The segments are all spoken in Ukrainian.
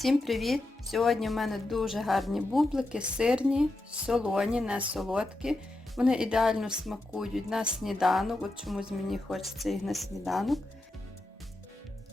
Всім привіт! Сьогодні в мене дуже гарні бублики, сирні, солоні, не солодкі. Вони ідеально смакують на сніданок, от чомусь мені хочеться їх на сніданок.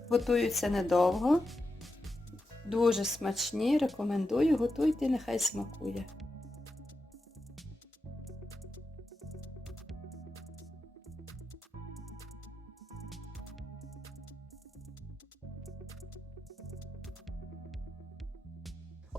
Готуються недовго. Дуже смачні, рекомендую, готуйте, нехай смакує.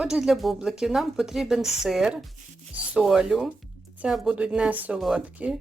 Отже, для бубликів нам потрібен сир, солю. Це будуть не солодкі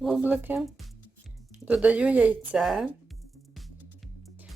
бублики. Додаю яйце.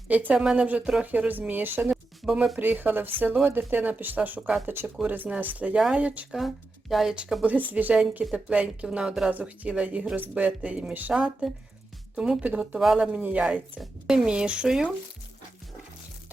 Яйце в мене вже трохи розмішане, бо ми приїхали в село, дитина пішла шукати, чи кури знесли яєчка. Яєчка були свіженькі, тепленькі, вона одразу хотіла їх розбити і мішати, тому підготувала мені яйця. Вимішую.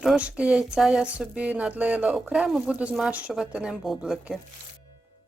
Трошки яйця я собі надлила окремо, буду змащувати ним бублики.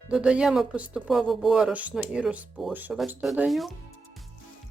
Додаємо поступово борошно і розпушувач додаю.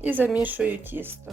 І замішую тісто.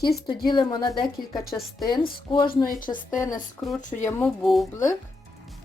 Тісто ділимо на декілька частин. З кожної частини скручуємо бублик,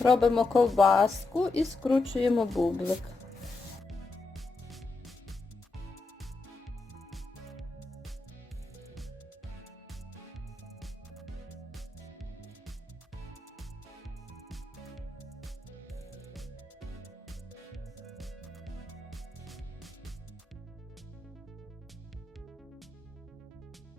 робимо ковбаску і скручуємо бублик.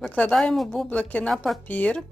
Викладаємо бублики на папір,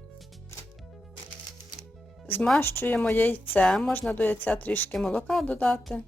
змащуємо яйце, можна до яйця трішки молока додати.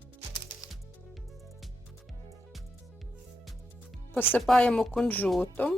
Посипаємо кунжутом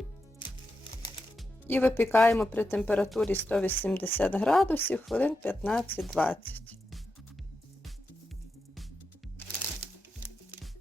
і випікаємо при температурі 180 градусів хвилин 15-20.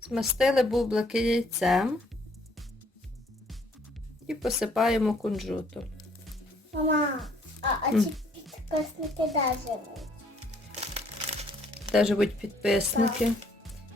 Змастили бублики яйцем і посипаємо кунжутом. Мама, а, а М. ці підписники де живуть? Де живуть підписники?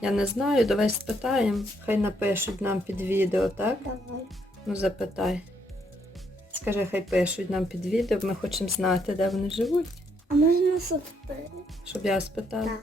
Я не знаю, давай спитаємо. Хай напишуть нам під відео, так? Давай. Ну запитай. Скажи, хай пишуть нам під відео, ми хочемо знати, де вони живуть, А можна супи? щоб я спитала. Так.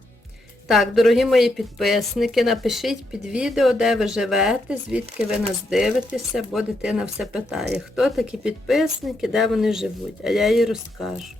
Так, дорогі мої підписники, напишіть під відео, де ви живете, звідки ви нас дивитеся, бо дитина все питає, хто такі підписники, де вони живуть, а я їй розкажу.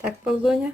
Так, Павлоня?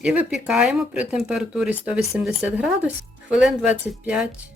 І випікаємо при температурі 180 градусів, хвилин 25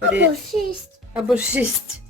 Або шість. або 6.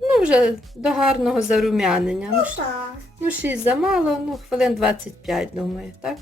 Ну, вже до гарного зарум'янення. Ну, Ну так. ну 6 замало, ну хвилин 25, думаю, так?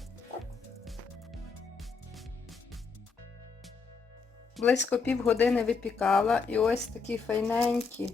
Близько півгодини випікала і ось такі файненькі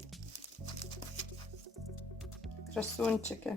красунчики.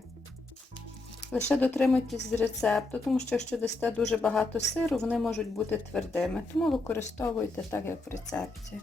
Лише дотримуйтесь з рецепту, тому що якщо дасте дуже багато сиру, вони можуть бути твердими. Тому використовуйте так, як в рецепті.